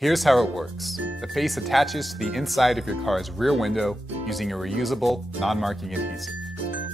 Here's how it works. The face attaches to the inside of your car's rear window using a reusable, non-marking adhesive.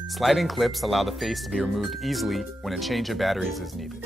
Sliding clips allow the face to be removed easily when a change of batteries is needed.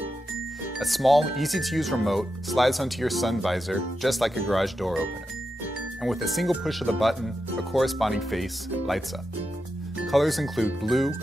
A small, easy-to-use remote slides onto your sun visor just like a garage door opener. And with a single push of the button, a corresponding face lights up. Colors include blue,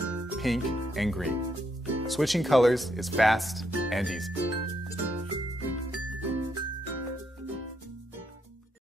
pink, and green. Switching colors is fast and easy.